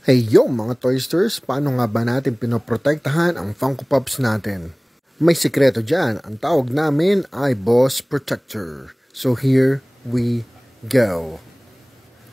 Hey yo mga Toysters, paano nga ba natin pinoprotektahan ang Funko Pops natin? May sikreto dyan, ang tawag namin ay Boss Protector. So here we go.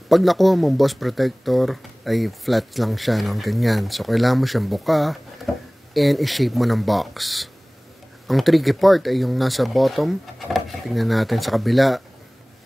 Pag nakuha mong Boss Protector, ay flat lang siya ng ganyan. So kailangan mo siyang buka and i-shape mo ng box. Ang tricky part ay yung nasa bottom. Tingnan natin sa kabila.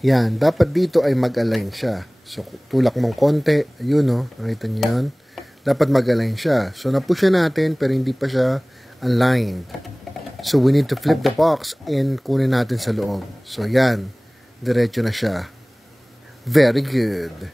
Yan, dapat dito ay mag-align siya. So, tulak mong konti. Ayun, no? Nakita niyo yan? Dapat mag-align siya. So, napush na natin, pero hindi pa siya aligned. So, we need to flip the box and kunin natin sa loob. So, yan. Diretso na siya. Very good.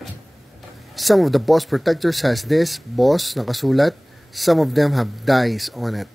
Some of the boss protectors has this, boss, nakasulat. Some of them have dice on it.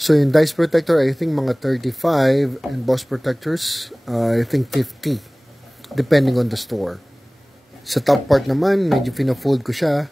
So, yung dice protector, I think mga 35 and boss protectors, uh, I think 50. Depending on the store. Sa top part naman, medyo pina-fold ko siya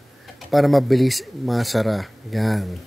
para mabilis masara. Yan.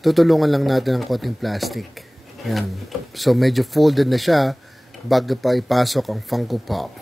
Tutulungan lang natin ng konting plastic. Yan. So, medyo folded na siya bago pa ipasok ang Funko Pop.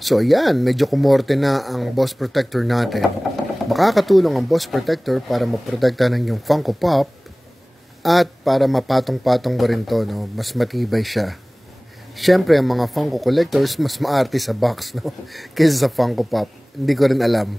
So, yan. Medyo kumorte na ang Boss Protector natin. Makakatulong ang Boss Protector para maprotektahan ng yung Funko Pop at para mapatong-patong mo rin to, no? mas matibay siya. Siyempre, ang mga Funko collectors, mas maarte sa box, no? Kaysa sa Funko Pop. Hindi ko rin alam.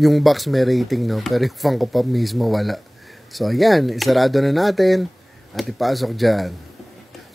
Yung box may rating, no? Pero yung Funko Pop mismo, wala. So, ayan. Isarado na natin at ipasok dyan.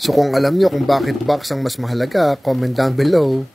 So, kung alam nyo kung bakit box ang mas mahalaga, comment down below.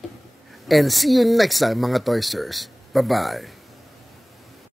And see you next time, mga Toysters. Bye-bye.